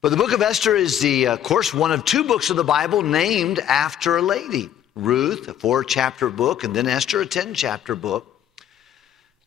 But the book of Esther is the, of course, one of two books of the Bible named after a lady. Ruth, a four chapter book, and then Esther, a 10 chapter book.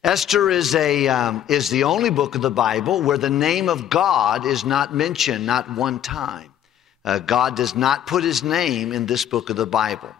Esther is, a, um, is the only book of the Bible where the name of God is not mentioned, not one time. Uh, God does not put his name in this book of the Bible.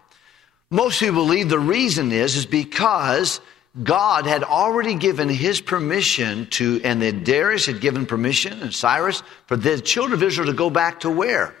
Most people believe the reason is, is because God had already given his permission to, and that Darius had given permission, and Cyrus, for the children of Israel to go back to where?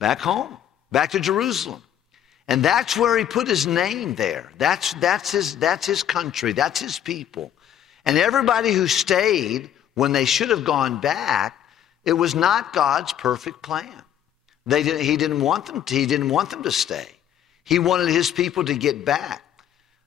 Back home, back to Jerusalem. And that's where he put his name there. That's, that's, his, that's his country, that's his people. And everybody who stayed when they should have gone back, it was not God's perfect plan. They didn't, he, didn't want them to, he didn't want them to stay. He wanted his people to get back.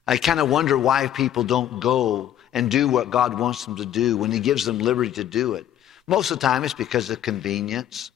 I kind of wonder why people don't go and do what God wants them to do when He gives them liberty to do it. Most of the time, it's because of convenience.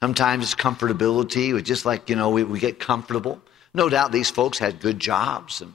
Sometimes it's comfortability. It's just like, you know, we, we get comfortable. No doubt these folks had good jobs. And,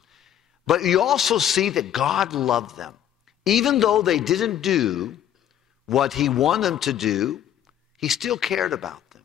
but you also see that God loved them. Even though they didn't do what he wanted them to do, he still cared about them.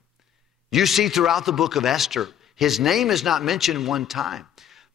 You see throughout the book of Esther, his name is not mentioned one time.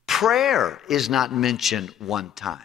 Prayer is not mentioned one time.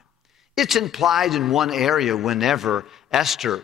It's implied in one area whenever Esther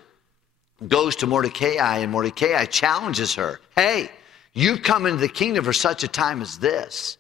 goes to Mordecai and Mordecai challenges her. Hey, you come into the kingdom for such a time as this.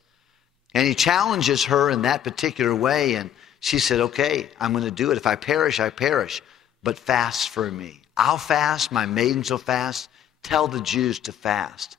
And he challenges her in that particular way. And she said, Okay, I'm going to do it. If I perish, I perish. But fast for me. I'll fast. My maidens will fast. Tell the Jews to fast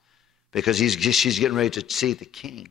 because he's, she's getting ready to see the king.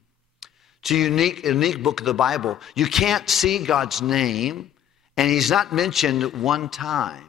It's a unique, unique book of the Bible. You can't see God's name, and he's not mentioned one time,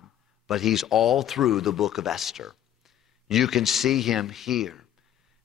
but he's all through the book of Esther. You can see him here.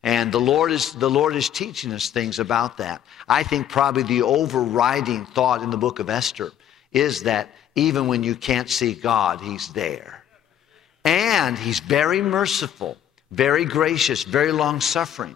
And the Lord is, the Lord is teaching us things about that. I think probably the overriding thought in the book of Esther is that even when you can't see God, He's there. And He's very merciful, very gracious, very long suffering.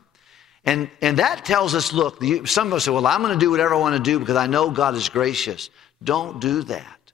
And, and that tells us look, you, some of us say, well, I'm going to do whatever I want to do because I know God is gracious. Don't do that.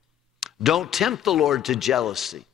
Don't tempt the Lord to jealousy.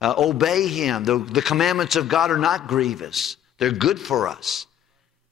Uh, obey Him. The, the commandments of God are not grievous. They're good for us.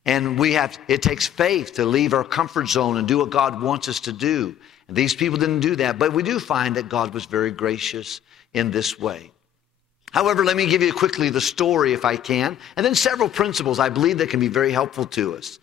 And we have, it takes faith to leave our comfort zone and do what God wants us to do. And these people didn't do that, but we do find that God was very gracious in this way. However, let me give you quickly the story if I can, and then several principles I believe that can be very helpful to us.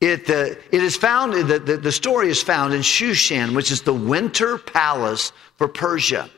It, uh, it is found, the, the, the story is found in Shushan, which is the winter palace for Persia.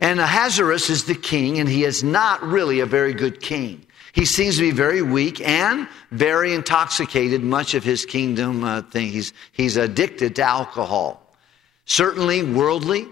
And Ahasuerus is the king, and he is not really a very good king. He seems to be very weak and very intoxicated, much of his kingdom uh, thing. He's, he's addicted to alcohol. Certainly worldly,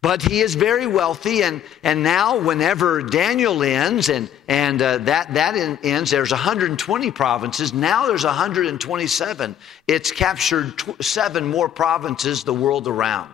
but he is very wealthy. And, and now, whenever Daniel ends, and, and uh, that, that ends, there's 120 provinces. Now there's 127. It's captured tw- seven more provinces the world around.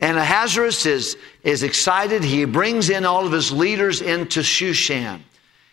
And Ahasuerus is, is excited. He brings in all of his leaders into Shushan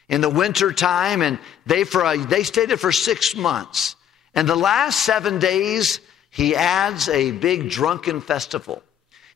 in the winter time, and they, for a, they stayed there for six months. And the last seven days, he adds a big drunken festival.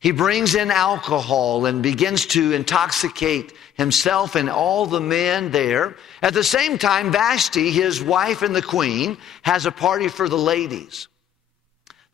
He brings in alcohol and begins to intoxicate himself and all the men there. At the same time, Vashti, his wife and the queen, has a party for the ladies.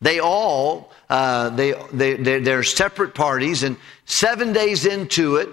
They all, uh, they, they, they're, they're separate parties, and seven days into it,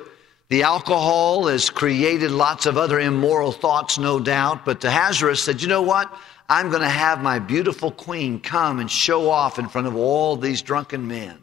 the alcohol has created lots of other immoral thoughts, no doubt, but Ahasuerus said, You know what? I'm going to have my beautiful queen come and show off in front of all these drunken men.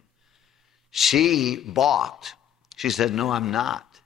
She balked. She said, No, I'm not.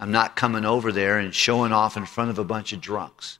I'm not coming over there and showing off in front of a bunch of drunks.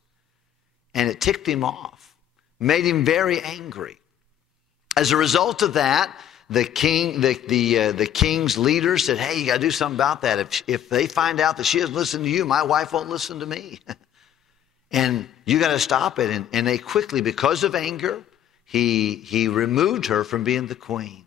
And it ticked him off, made him very angry. As a result of that, the king, the, the, uh, the king's leader said, Hey, you got to do something about that. If, if they find out that she doesn't listen to you, my wife won't listen to me. and you got to stop it. And, and they quickly, because of anger, he, he removed her from being the queen.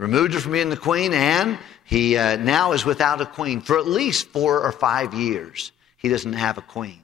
Removed her from being the queen, and he uh, now is without a queen for at least four or five years. He doesn't have a queen.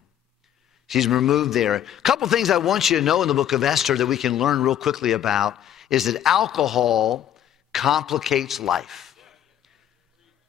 She's removed there. A couple things I want you to know in the book of Esther that we can learn real quickly about is that alcohol complicates life.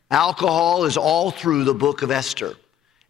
Alcohol is all through the book of Esther.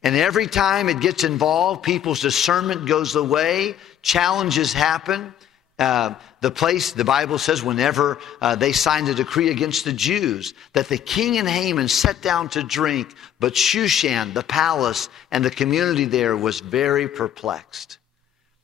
And every time it gets involved, people's discernment goes away, challenges happen. Uh, the place, the Bible says, whenever uh, they signed a decree against the Jews, that the king and Haman sat down to drink, but Shushan, the palace, and the community there was very perplexed.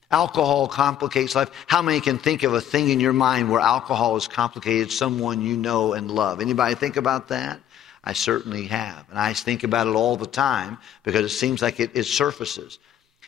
Alcohol complicates life. How many can think of a thing in your mind where alcohol has complicated someone you know and love? Anybody think about that? I certainly have. And I think about it all the time because it seems like it, it surfaces.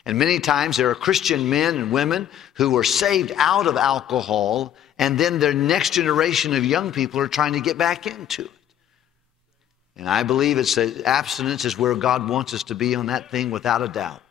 And many times there are Christian men and women who were saved out of alcohol, and then their next generation of young people are trying to get back into it. And I believe it's that abstinence is where God wants us to be on that thing without a doubt.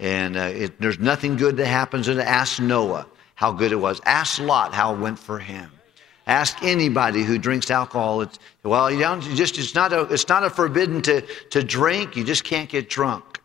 And uh, it, there's nothing good that happens. And ask Noah how good it was. Ask Lot how it went for him. Ask anybody who drinks alcohol. It's, well, you don't, you just, it's, not a, it's not a forbidden to, to drink. You just can't get drunk.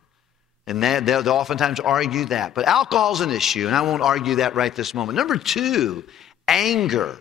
And they, they'll oftentimes argue that. But alcohol's an issue, and I won't argue that right this moment. Number two, anger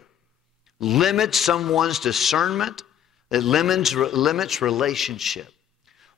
limits someone's discernment. It limits, limits relationship.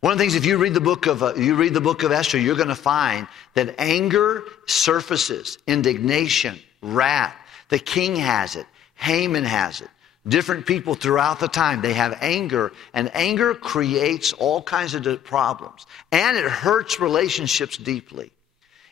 One of the things, if you read the book of uh, you read the book of Esther, you're going to find that anger surfaces, indignation, wrath. The king has it. Haman has it. Different people throughout the time, they have anger, and anger creates all kinds of problems. And it hurts relationships deeply.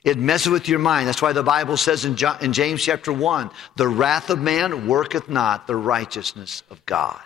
It messes with your mind. That's why the Bible says in, John, in James chapter 1 the wrath of man worketh not the righteousness of God.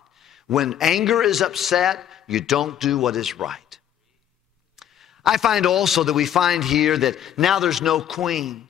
When anger is upset, you don't do what is right. I find also that we find here that now there's no queen.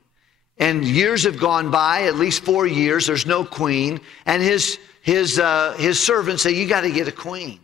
And years have gone by, at least four years, there's no queen. And his his, uh, his servants say, You got to get a queen.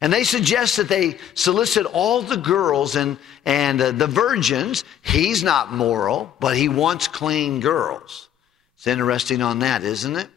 And they suggest that they solicit all the girls and, and uh, the virgins. He's not moral, but he wants clean girls. It's interesting on that, isn't it?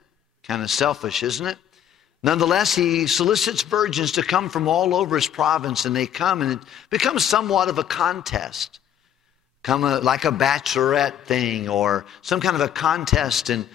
Kind of selfish, isn't it? Nonetheless, he solicits virgins to come from all over his province, and they come, and it becomes somewhat of a contest. Come a, like a bachelorette thing or some kind of a contest. And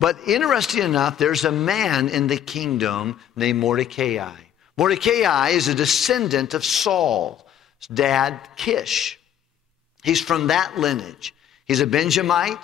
but interesting enough, there's a man in the kingdom named Mordecai. Mordecai is a descendant of Saul's dad, Kish. He's from that lineage. He's a Benjamite.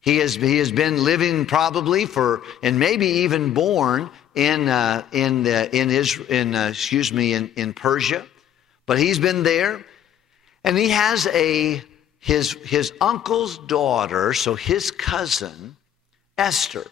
He has, he has been living probably for, and maybe even born in, uh, in, in, Israel, in uh, excuse me, in, in Persia. But he's been there. And he has a, his, his uncle's daughter, so his cousin, Esther.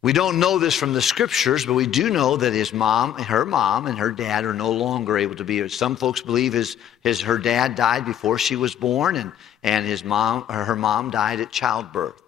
We don't know this from the scriptures, but we do know that his mom, her mom, and her dad are no longer able to be. Some folks believe his, his her dad died before she was born, and, and his mom, her mom died at childbirth.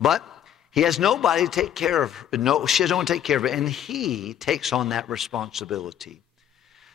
But he has nobody to take care of. No, she doesn't take care of it, and he takes on that responsibility.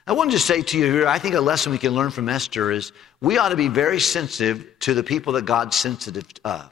I want to just say to you here, I think a lesson we can learn from Esther is we ought to be very sensitive to the people that God's sensitive of.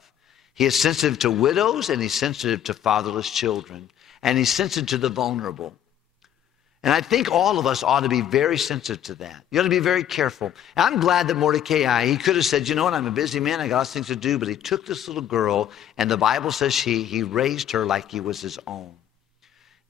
He is sensitive to widows and he's sensitive to fatherless children. And he's sensitive to the vulnerable. And I think all of us ought to be very sensitive to that. You ought to be very careful. And I'm glad that Mordecai, he could have said, you know what, I'm a busy man, I got lots of things to do, but he took this little girl, and the Bible says he, he raised her like he was his own.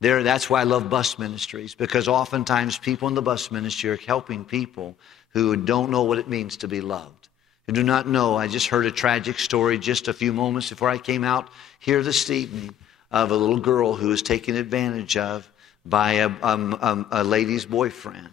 There, that's why I love bus ministries, because oftentimes people in the bus ministry are helping people who don't know what it means to be loved who do not know, I just heard a tragic story just a few moments before I came out here this evening of a little girl who was taken advantage of by a, um, um, a lady's boyfriend.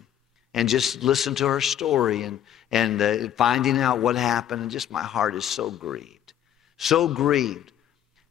And just listen to her story and, and uh, finding out what happened, and just my heart is so grieved. So grieved.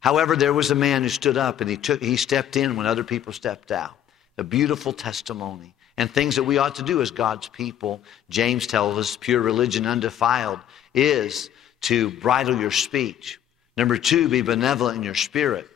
However, there was a man who stood up and he, took, he stepped in when other people stepped out. A beautiful testimony and things that we ought to do as God's people. James tells us pure religion undefiled is to bridle your speech. Number two, be benevolent in your spirit.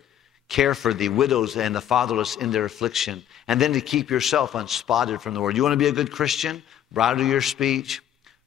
Care for the widows and the fatherless in their affliction. And then to keep yourself unspotted from the world. You want to be a good Christian? Bridle your speech.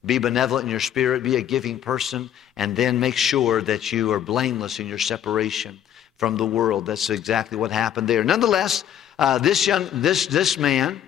Be benevolent in your spirit. Be a giving person. And then make sure that you are blameless in your separation from the world. That's exactly what happened there. Nonetheless, uh, this young, this, this man,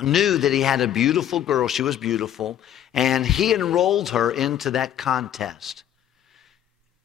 knew that he had a beautiful girl. She was beautiful. And he enrolled her into that contest.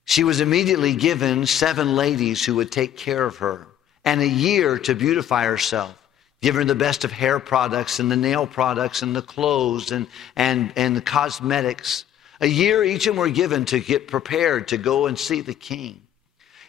She was immediately given seven ladies who would take care of her and a year to beautify herself. Give her the best of hair products and the nail products and the clothes and, and, and the cosmetics. A year each them were given to get prepared to go and see the king.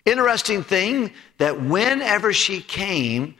Interesting thing that whenever she came,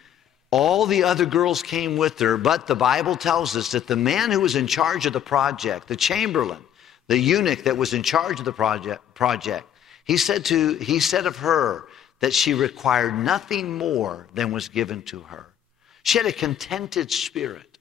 all the other girls came with her, but the Bible tells us that the man who was in charge of the project, the chamberlain, the eunuch that was in charge of the project, project he said to he said of her that she required nothing more than was given to her. She had a contented spirit.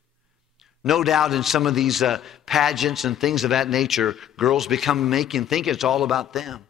No doubt in some of these uh, pageants and things of that nature, girls become making think it's all about them.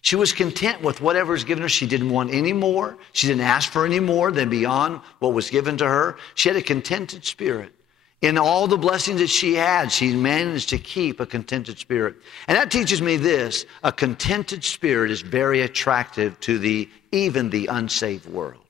She was content with whatever was given her. She didn't want any more. She didn't ask for any more than beyond what was given to her. She had a contented spirit. In all the blessings that she had, she managed to keep a contented spirit. And that teaches me this a contented spirit is very attractive to the even the unsaved world.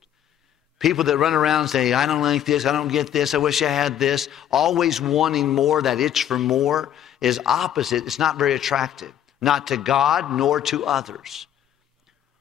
People that run around and say, I don't like this, I don't get this, I wish I had this, always wanting more, that itch for more, is opposite. It's not very attractive not to God nor to others.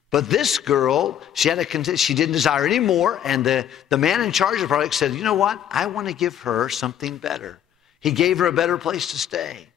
But this girl, she had a she didn't desire any more, and the, the man in charge of the project said, You know what? I want to give her something better. He gave her a better place to stay,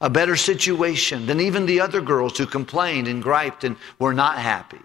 a better situation than even the other girls who complained and griped and were not happy.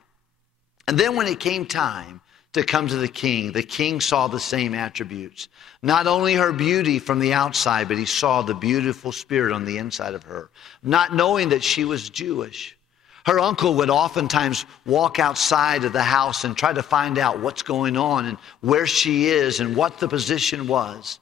And then when it came time to come to the king, the king saw the same attributes. Not only her beauty from the outside, but he saw the beautiful spirit on the inside of her, not knowing that she was Jewish. Her uncle would oftentimes walk outside of the house and try to find out what's going on and where she is and what the position was.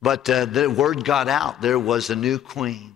But uh, the word got out there was a new queen.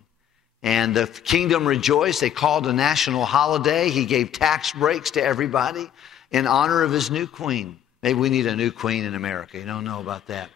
And the kingdom rejoiced. They called a national holiday. He gave tax breaks to everybody in honor of his new queen. Maybe we need a new queen in America. You don't know about that.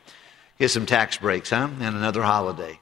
Get some tax breaks, huh? And another holiday.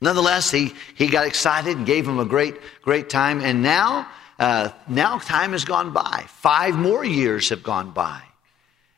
Nonetheless, he, he got excited and gave him a great, great time. And now, uh, now time has gone by. Five more years have gone by.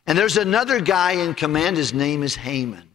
And there's another guy in command. His name is Haman.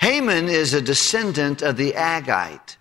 Haman is a descendant of the Agite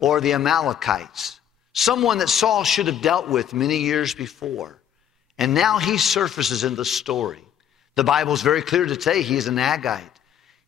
or the Amalekites, someone that Saul should have dealt with many years before. And now he surfaces in the story. The Bible is very clear to say he's an Agite.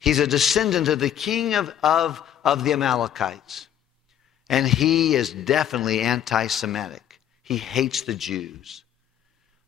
He's a descendant of the king of, of, of the Amalekites. And he is definitely anti Semitic. He hates the Jews.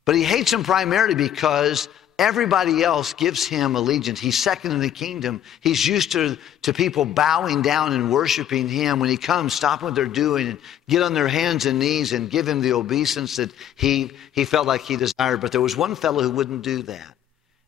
But he hates them primarily because Everybody else gives him allegiance. He's second in the kingdom. He's used to, to people bowing down and worshiping him. When he comes, stop what they're doing and get on their hands and knees and give him the obeisance that he, he felt like he desired. But there was one fellow who wouldn't do that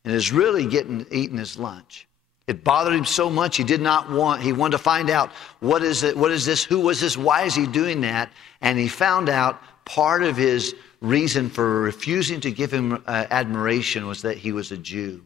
and is really getting eating his lunch. It bothered him so much he did not want, he wanted to find out what is it, what is this, who was this, why is he doing that? And he found out part of his reason for refusing to give him uh, admiration was that he was a Jew.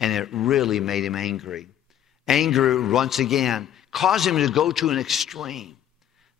And it really made him angry. Anger, once again, caused him to go to an extreme,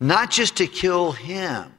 not just to kill him,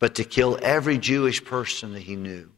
but to kill every Jewish person that he knew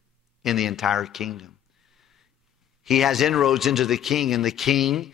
in the entire kingdom. He has inroads into the king, and the king,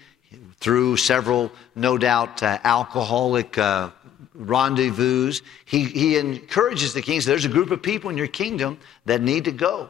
through several, no doubt, uh, alcoholic uh, rendezvous. He, he encourages the king. So there's a group of people in your kingdom that need to go.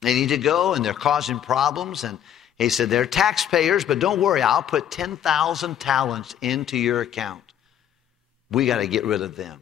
They need to go and they're causing problems. And he said, they're taxpayers, but don't worry, I'll put 10,000 talents into your account. We got to get rid of them.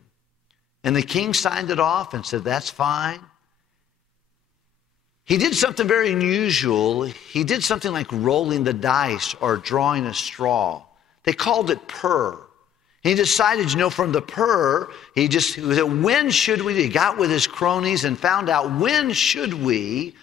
And the king signed it off and said, that's fine. He did something very unusual. He did something like rolling the dice or drawing a straw. They called it pur. He decided, you know, from the pur, he just he said, when should we? He got with his cronies and found out when should we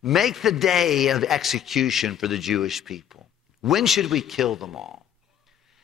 make the day of execution for the Jewish people? When should we kill them all?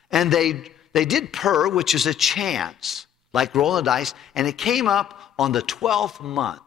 And they they did pur, which is a chance, like rolling dice, and it came up on the twelfth month.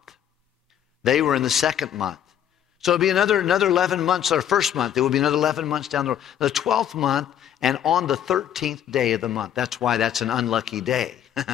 They were in the second month. So it'll be another, another 11 months, or first month, it will be another 11 months down the road. The 12th month, and on the 13th day of the month. That's why that's an unlucky day.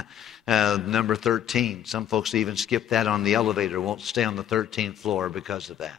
uh, number 13. Some folks even skip that on the elevator, won't stay on the 13th floor because of that.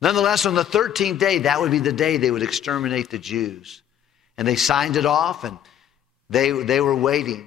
Nonetheless, on the 13th day, that would be the day they would exterminate the Jews. And they signed it off and they, they were waiting.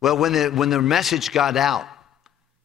Well, when the, when the message got out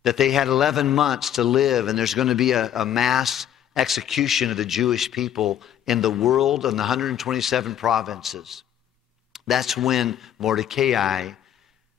that they had 11 months to live and there's going to be a, a mass execution of the Jewish people in the world and the 127 provinces. That's when Mordecai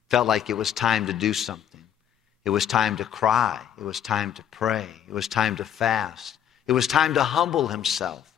felt like it was time to do something. It was time to cry. It was time to pray. It was time to fast. It was time to humble himself.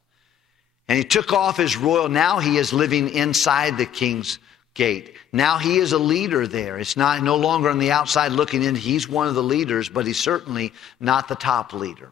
And he took off his royal. Now he is living inside the king's gate. Now he is a leader there. It's not no longer on the outside looking in. He's one of the leaders, but he's certainly not the top leader.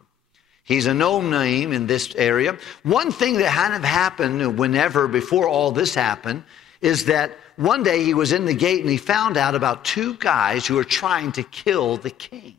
He's a known name in this area. One thing that kind of happened whenever before all this happened is that one day he was in the gate and he found out about two guys who were trying to kill the king.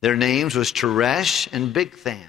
Their names was Teresh and Bigthan.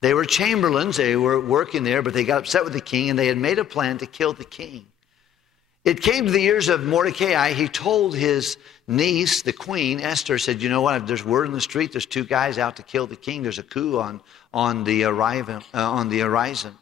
They were chamberlains, they were working there, but they got upset with the king and they had made a plan to kill the king. It came to the ears of Mordecai. He told his niece, the queen, Esther, said, You know what? There's word in the street. There's two guys out to kill the king. There's a coup on, on, the, arrival, uh, on the horizon.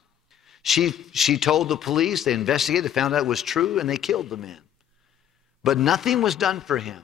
She, she told the police. They investigated, they found out it was true, and they killed the man. But nothing was done for him.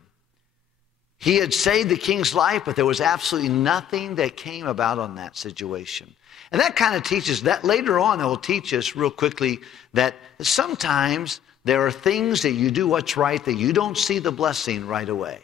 He had saved the king's life, but there was absolutely nothing that came about on that situation. And that kind of teaches that later on, it will teach us real quickly that sometimes there are things that you do what's right that you don't see the blessing right away.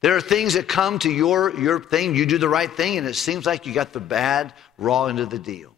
There are things that come to your, your thing, you do the right thing, and it seems like you got the bad raw into the deal.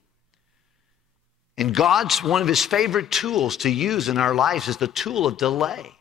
And God's one of his favorite tools to use in our lives is the tool of delay.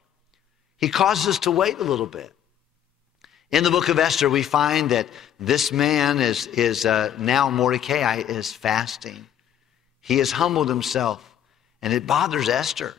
He causes us to wait a little bit. In the book of Esther, we find that this man is, is uh, now Mordecai is fasting. He has humbled himself, and it bothers Esther.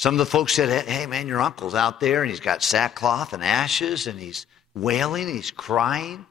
Some of the folks said, Hey, man, your uncle's out there, and he's got sackcloth and ashes, and he's wailing, and he's crying.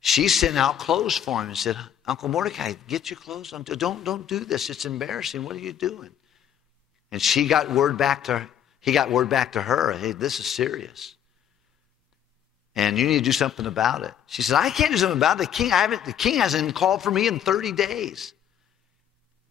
She sent out clothes for him and said, Uncle Mordecai, get your clothes on. Don't, don't do this. It's embarrassing. What are you doing? And she got word back to he got word back to her, hey, this is serious. And you need to do something about it. She said, I can't do something about it. The king, I haven't, the king hasn't called for me in 30 days.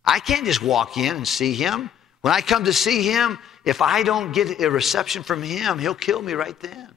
I can't just walk in and see him. When I come to see him, if I don't get a reception from him, he'll kill me right then.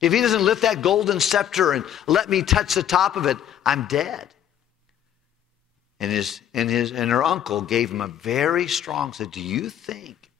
If he doesn't lift that golden scepter and let me touch the top of it, I'm dead. And his and his and her uncle gave him a very strong said, Do you think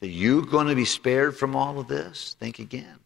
that you're going to be spared from all of this? Think again.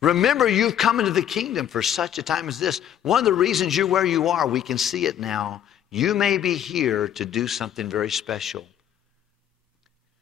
Remember, you've come into the kingdom for such a time as this. One of the reasons you're where you are, we can see it now. You may be here to do something very special.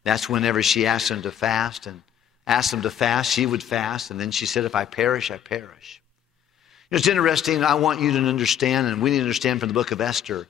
That's whenever she asked him to fast and asked him to fast, she would fast. And then she said, If I perish, I perish. It's interesting. I want you to understand, and we need to understand from the book of Esther,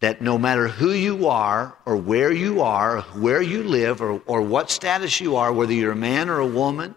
that no matter who you are, or where you are, where you live, or, or what status you are, whether you're a man or a woman,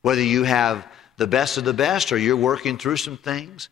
whether you have the best of the best or you're working through some things,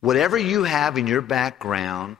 whatever you have in your background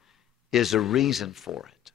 is a reason for it.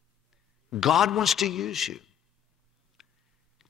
God wants to use you.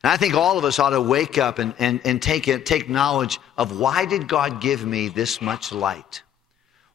And I think all of us ought to wake up and, and, and take, take knowledge of why did God give me this much light?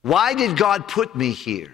Why did God put me here?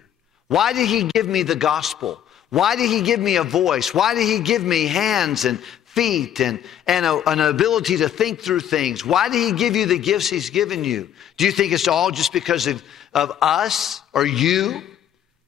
Why did He give me the gospel? Why did He give me a voice? Why did He give me hands and feet and, and a, an ability to think through things? Why did He give you the gifts He's given you? Do you think it's all just because of, of us or you?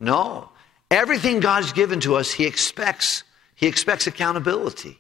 No. Everything God's given to us, He expects. He expects accountability.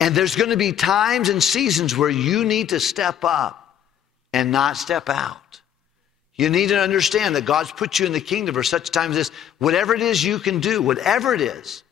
And there's going to be times and seasons where you need to step up and not step out. You need to understand that God's put you in the kingdom for such times as this. Whatever it is you can do, whatever it is,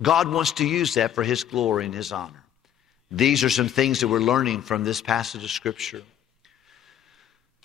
God wants to use that for His glory and His honor. These are some things that we're learning from this passage of Scripture.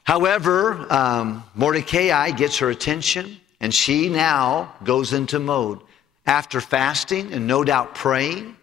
However, um, Mordecai gets her attention, and she now goes into mode. After fasting and no doubt praying,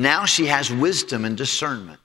now she has wisdom and discernment.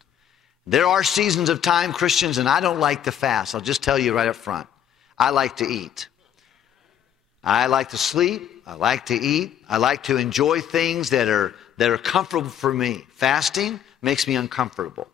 There are seasons of time, Christians, and I don't like to fast. I'll just tell you right up front. I like to eat. I like to sleep. I like to eat. I like to enjoy things that are, that are comfortable for me. Fasting makes me uncomfortable,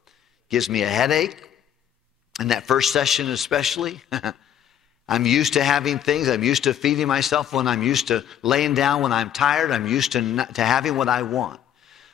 gives me a headache. In that first session, especially, I'm used to having things. I'm used to feeding myself when I'm used to laying down when I'm tired. I'm used to, not, to having what I want.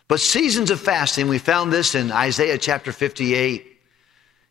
But seasons of fasting, we found this in Isaiah chapter 58.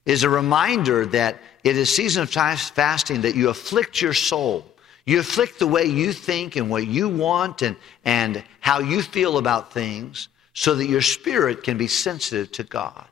is a reminder that it is season of fasting that you afflict your soul. You afflict the way you think and what you want and, and how you feel about things so that your spirit can be sensitive to God.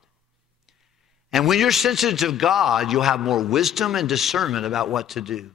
And when you're sensitive to God, you'll have more wisdom and discernment about what to do.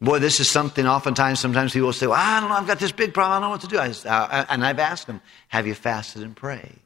Boy, this is something oftentimes, sometimes people say, well, I don't know, I've got this big problem, I don't know what to do. I, uh, and I've asked them, have you fasted and prayed?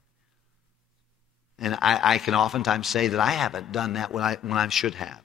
And I, I, can oftentimes say that I haven't done that when I, when I should have.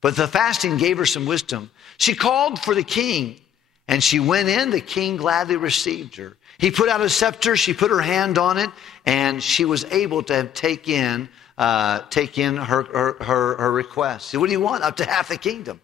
But the fasting gave her some wisdom. She called for the king, and she went in. The king gladly received her. He put out a scepter, she put her hand on it, and she was able to take in, uh, take in her, her, her, her request. What do you want? Up to half the kingdom.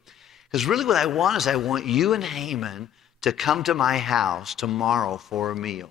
Because really, what I want is I want you and Haman to come to my house tomorrow for a meal.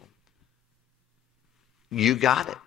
You got it.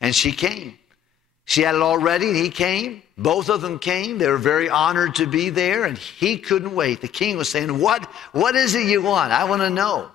And she came. She had it already, and he came. Both of them came. They were very honored to be there, and he couldn't wait. The king was saying, What, what is it you want? I want to know.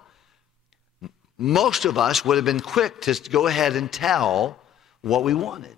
Most of us would have been quick to go ahead and tell what we wanted.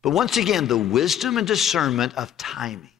But once again, the wisdom and discernment of timing.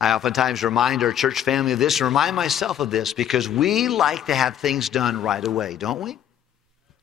I oftentimes remind our church family of this and remind myself of this because we like to have things done right away, don't we?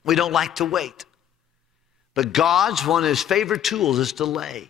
We don't like to wait. But God's one of his favorite tools is delay.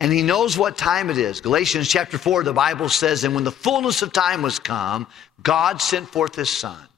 And he knows what time it is. Galatians chapter 4, the Bible says, And when the fullness of time was come, God sent forth his son,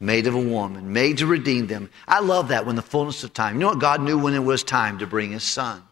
made of a woman, made to redeem them. I love that when the fullness of time. You know what? God knew when it was time to bring his son.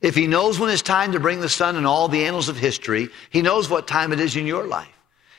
If he knows when it's time to bring the son in all the annals of history, he knows what time it is in your life.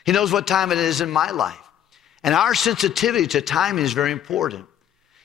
He knows what time it is in my life. And our sensitivity to timing is very important.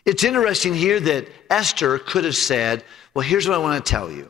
It's interesting here that Esther could have said, Well, here's what I want to tell you.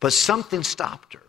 But something stopped her.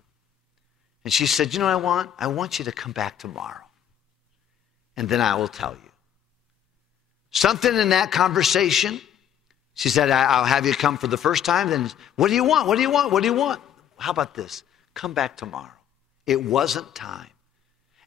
And she said, You know what I want? I want you to come back tomorrow. And then I will tell you. Something in that conversation, she said, I'll have you come for the first time. Then, what do you want? What do you want? What do you want? How about this? Come back tomorrow. It wasn't time.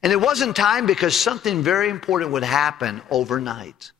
And it wasn't time because something very important would happen overnight.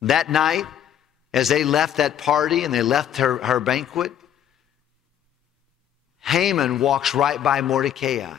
That night, as they left that party and they left her, her banquet, Haman walks right by Mordecai.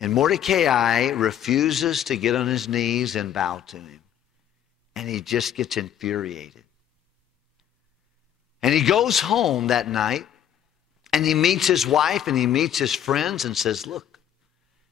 And Mordecai refuses to get on his knees and bow to him. And he just gets infuriated. And he goes home that night and he meets his wife and he meets his friends and says, Look,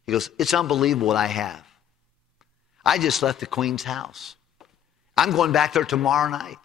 he goes, It's unbelievable what I have. I just left the queen's house. I'm going back there tomorrow night.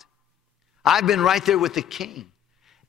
I've been right there with the king.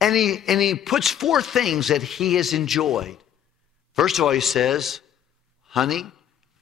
And he, and he puts four things that he has enjoyed. First of all, he says, Honey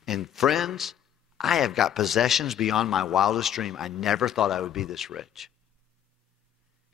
and friends, I have got possessions beyond my wildest dream. I never thought I would be this rich.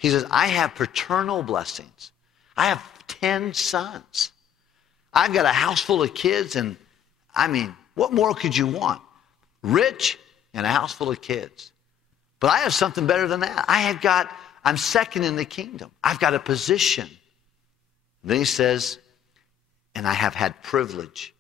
He says, I have paternal blessings. I have 10 sons. I've got a house full of kids, and I mean, what more could you want? Rich and a house full of kids. But I have something better than that. I have got, I'm second in the kingdom. I've got a position. Then he says, and I have had privilege.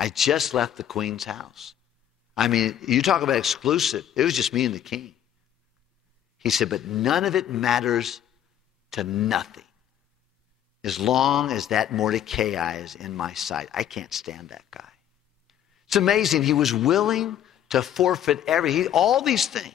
I just left the queen's house. I mean, you talk about exclusive. It was just me and the king. He said, but none of it matters to nothing as long as that Mordecai is in my sight. I can't stand that guy. It's amazing. He was willing to forfeit every, he, all these things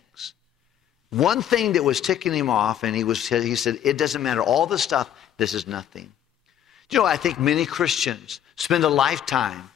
one thing that was ticking him off, and he, was, he said, It doesn't matter. All the stuff, this is nothing. You know, I think many Christians spend a lifetime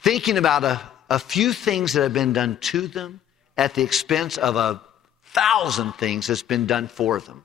thinking about a, a few things that have been done to them at the expense of a thousand things that's been done for them.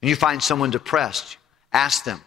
When you find someone depressed, ask them,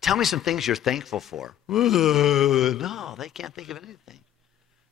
Tell me some things you're thankful for. no, they can't think of anything.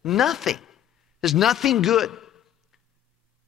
Nothing. There's nothing good.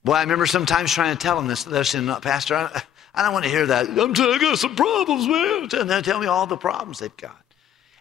Boy, I remember sometimes trying to tell them this. Saying, Pastor, I, I don't want to hear that. I'm telling I got some problems, man. And they tell me all the problems they've got.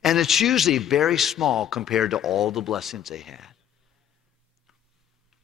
And it's usually very small compared to all the blessings they had.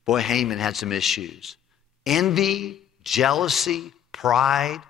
Boy, Haman had some issues. Envy, jealousy, pride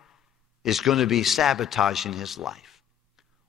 is going to be sabotaging his life.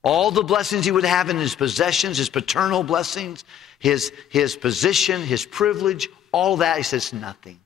All the blessings he would have in his possessions, his paternal blessings, his, his position, his privilege, all that, he says nothing.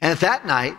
And at that night,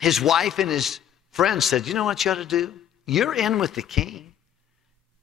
his wife and his friends said, You know what you ought to do? You're in with the king.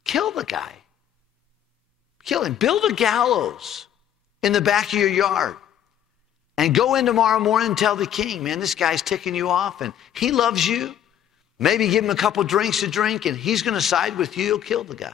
Kill the guy. Kill him. Build a gallows in the back of your yard. And go in tomorrow morning and tell the king, man, this guy's ticking you off and he loves you. Maybe give him a couple drinks to drink and he's going to side with you. You'll kill the guy.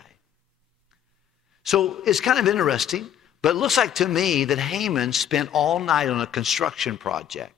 So it's kind of interesting, but it looks like to me that Haman spent all night on a construction project,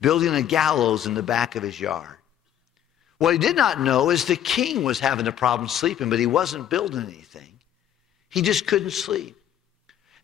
building a gallows in the back of his yard. What he did not know is the king was having a problem sleeping, but he wasn't building anything. He just couldn't sleep.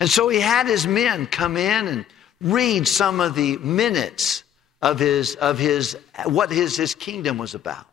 And so he had his men come in and read some of the minutes of his, of his, what his, his kingdom was about.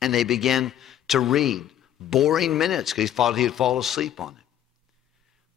And they began to read boring minutes because he thought he'd fall asleep on it.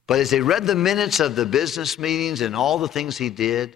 But as they read the minutes of the business meetings and all the things he did,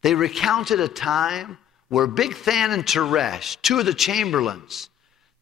they recounted a time where Bigthan and Teresh, two of the chamberlains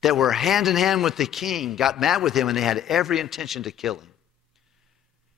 that were hand in hand with the king, got mad with him and they had every intention to kill him.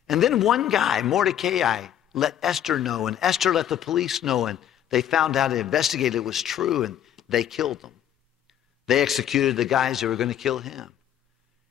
And then one guy, Mordecai, let Esther know, and Esther let the police know, and they found out and investigated it was true, and they killed them. They executed the guys that were going to kill him.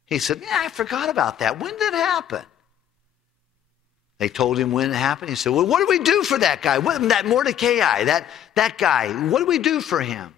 He said, Yeah, I forgot about that. When did it happen? They told him when it happened. He said, Well, what do we do for that guy? What, that Mordecai, that, that guy, what do we do for him?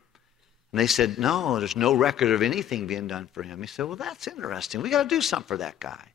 And they said, No, there's no record of anything being done for him. He said, Well, that's interesting. We got to do something for that guy.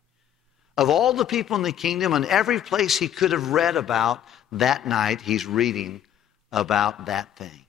Of all the people in the kingdom, and every place he could have read about that night, he's reading about that thing.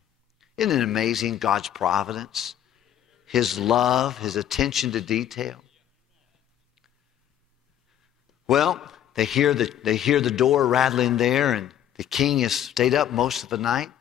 Isn't it amazing God's providence? His love, his attention to detail. Well, they hear the, they hear the door rattling there, and the king has stayed up most of the night.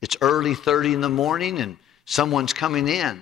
It's early 30 in the morning, and someone's coming in.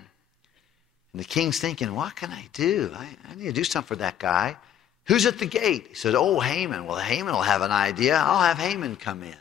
And the king's thinking, What can I do? I, I need to do something for that guy. Who's at the gate? He said, Oh, Haman. Well, Haman will have an idea. I'll have Haman come in.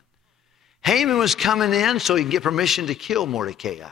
Haman was coming in so he can get permission to kill Mordecai.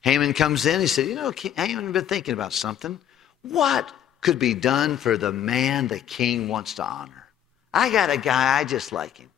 Haman comes in. He said, You know, Haman, I've been thinking about something. What could be done for the man the king wants to honor? I got a guy, I just like him.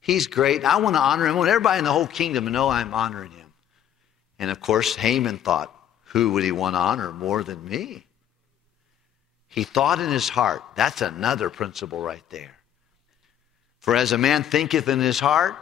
He's great. I want to honor him. I want everybody in the whole kingdom to know I'm honoring him. And of course, Haman thought, Who would he want to honor more than me? He thought in his heart. That's another principle right there. For as a man thinketh in his heart,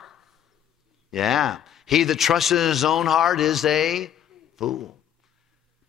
yeah, he that trusteth in his own heart is a fool.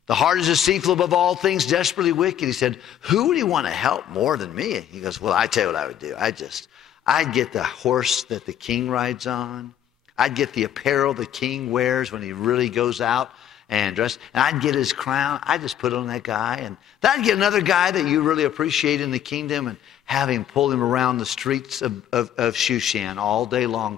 The heart is deceitful above all things, desperately wicked. He said, Who would he want to help more than me? He goes, Well, I tell you what I would do. I just, I'd get the horse that the king rides on. I'd get the apparel the king wears when he really goes out and. And I'd get his crown. I'd just put on that guy. And then I'd get another guy that you really appreciate in the kingdom and have him pull him around the streets of, of, of Shushan all day long,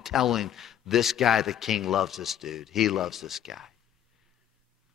telling this guy, the king, loves this dude. He loves this guy.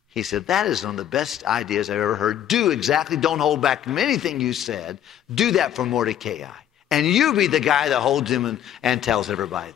He said, That is one of the best ideas I've ever heard. Do exactly, don't hold back from anything you said. Do that for Mordecai. And you be the guy that holds him and, and tells everybody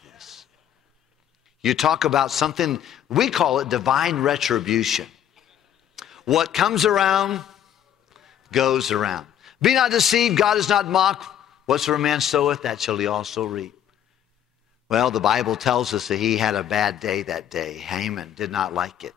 you talk about something, we call it divine retribution. What comes around goes around. Be not deceived, God is not mocked. Whatsoever man soweth, that shall he also reap. Well, the Bible tells us that he had a bad day that day. Haman did not like it.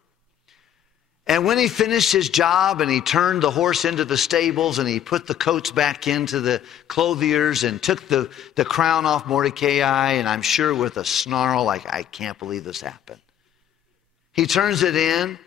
And when he finished his job and he turned the horse into the stables and he put the coats back into the clothiers and took the, the crown off Mordecai, and I'm sure with a snarl, like, I can't believe this happened. He turns it in.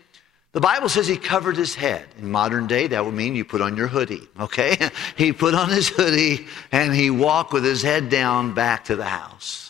The Bible says he covered his head. In modern day, that would mean you put on your hoodie, okay? he put on his hoodie and he walked with his head down back to the house.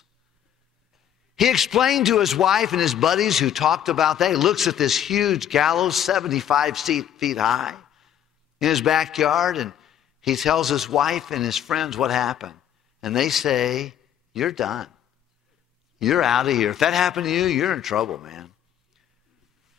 He explained to his wife and his buddies who talked about that. He looks at this huge gallows, 75 feet high, in his backyard, and he tells his wife and his friends what happened. And they say, You're done. You're out of here. If that happened to you, you're in trouble, man.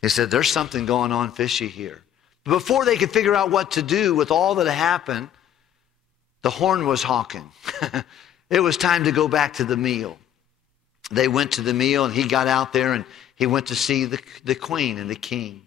He said, There's something going on fishy here. Before they could figure out what to do with all that happened, the horn was honking. it was time to go back to the meal they went to the meal and he got out there and he went to see the, the queen and the king.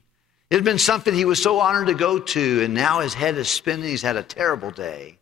It had been something he was so honored to go to, and now his head is spinning. He's had a terrible day.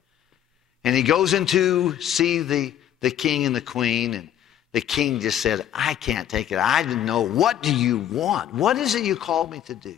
And he goes in to see the, the king and the queen, and The king just said, I can't take it. I didn't know. What do you want? What is it you called me to do?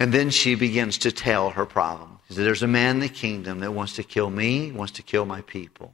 And then she begins to tell her problem. She said, There's a man in the kingdom that wants to kill me, wants to kill my people.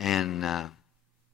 And uh,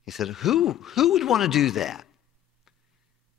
he said, who, who would want to do that?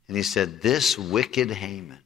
And he said, This wicked Haman.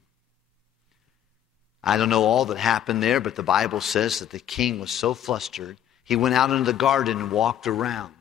I don't know all that happened there, but the Bible says that the king was so flustered, he went out into the garden and walked around.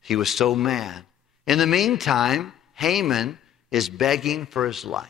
He was so mad. In the meantime, Haman is begging for his life.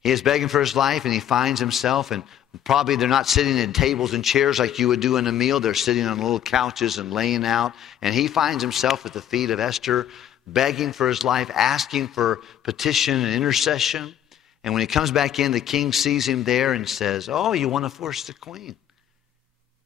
He is begging for his life, and he finds himself, and probably they're not sitting at tables and chairs like you would do in a meal. They're sitting on little couches and laying out. And he finds himself at the feet of Esther, begging for his life, asking for petition and intercession. And when he comes back in, the king sees him there and says, Oh, you want to force the queen.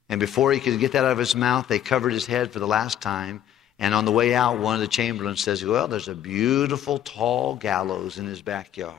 And before he could get that out of his mouth, they covered his head for the last time. And on the way out, one of the chamberlains says, Well, there's a beautiful tall gallows in his backyard.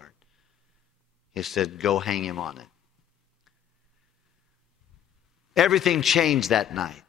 He said, Go hang him on it. Everything changed that night.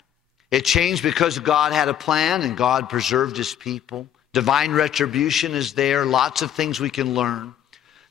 It changed because God had a plan and God preserved his people. Divine retribution is there, lots of things we can learn.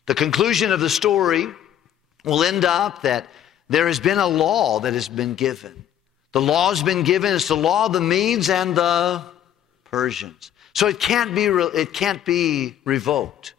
The conclusion of the story will end up that there has been a law that has been given. The law has been given. It's the law of the Medes and the Persians. So it can't be, it can't be revoked.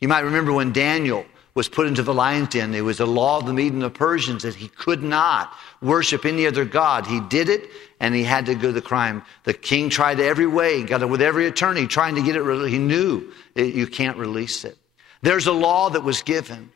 You might remember when Daniel was put into the lion's den, there was a law of the Medes and the Persians that he could not worship any other God. He did it and he had to go to the crime. The king tried every way, got it with every attorney, trying to get it. He knew it, you can't release it. There's a law that was given.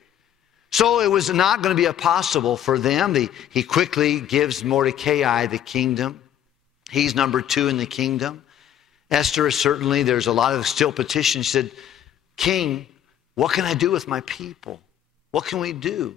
So it was not going to be possible for them. The, he quickly gives Mordecai the kingdom. He's number two in the kingdom. Esther is certainly, there's a lot of still petitions. She said, King, what can I do with my people? What can we do?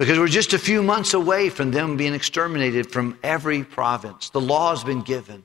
Because we're just a few months away from them being exterminated from every province. The law has been given.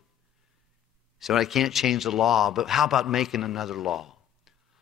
So I can't change the law, but how about making another law?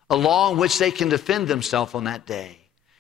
a law in which they can defend themselves on that day.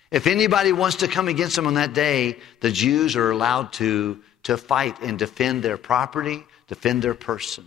If anybody wants to come against them on that day, the Jews are allowed to, to fight and defend their property, defend their person.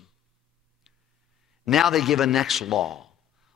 Now they give a next law,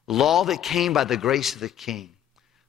law that came by the grace of the king.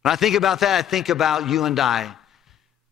When I think about that, I think about you and I.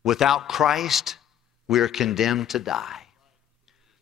Without Christ, we are condemned to die.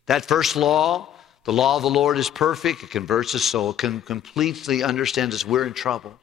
That first law the law of the Lord is perfect. It converts the soul, can completely understands us. We're in trouble.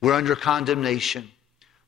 We're under condemnation.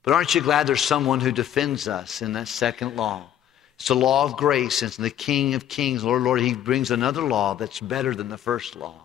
But aren't you glad there's someone who defends us in that second law? It's the law of grace. It's the King of Kings, Lord, Lord. He brings another law that's better than the first law,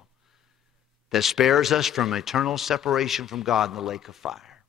that spares us from eternal separation from God in the lake of fire.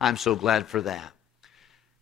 I'm so glad for that.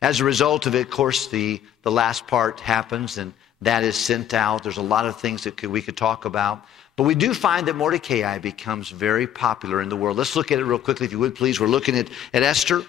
As a result of it, of course, the, the last part happens, and that is sent out. There's a lot of things that could, we could talk about. But we do find that Mordecai becomes very popular in the world. Let's look at it real quickly, if you would, please. We're looking at, at Esther.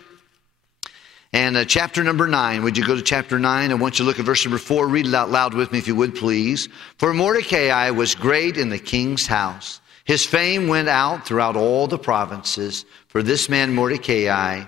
And uh, chapter number nine, would you go to chapter nine? I want you to look at verse number four. Read it out loud with me, if you would, please. For Mordecai was great in the king's house. His fame went out throughout all the provinces. For this man, Mordecai,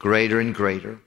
greater and greater.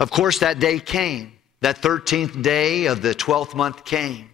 Of course, that day came. That 13th day of the 12th month came.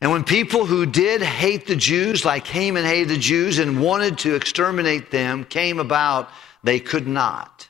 And when people who did hate the Jews, like Haman hated the Jews and wanted to exterminate them, came about, they could not.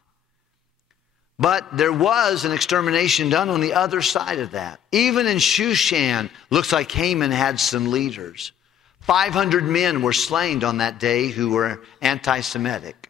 But there was an extermination done on the other side of that. Even in Shushan, looks like Haman had some leaders. 500 men were slain on that day who were anti Semitic.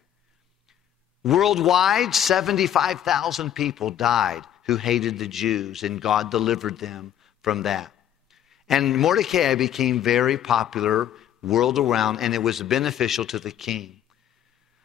Worldwide, 75,000 people died who hated the Jews, and God delivered them from that. And Mordecai became very popular world around, and it was beneficial to the king.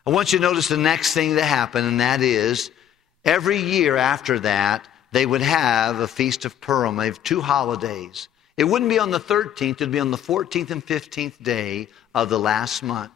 I want you to notice the next thing that happened, and that is every year after that, they would have a feast of Purim. They have two holidays. It wouldn't be on the 13th, it would be on the 14th and 15th day of the last month.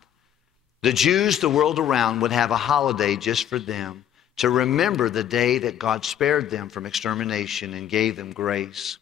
The Jews, the world around, would have a holiday just for them to remember the day that God spared them from extermination and gave them grace.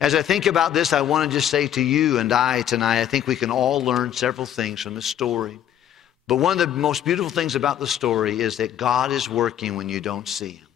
As I think about this, I want to just say to you and I tonight, I think we can all learn several things from this story. But one of the most beautiful things about the story is that God is working when you don't see Him.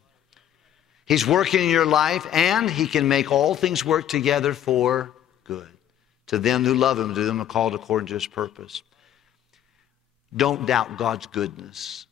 He's working in your life, and He can make all things work together for good. To them who love him, to them who are called according to his purpose. Don't doubt God's goodness.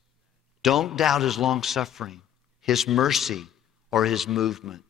Don't doubt his long suffering, his mercy, or his movement.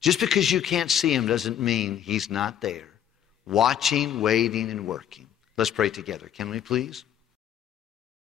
Just because you can't see him doesn't mean he's not there, watching, waiting, and working. Let's pray together. Can we please?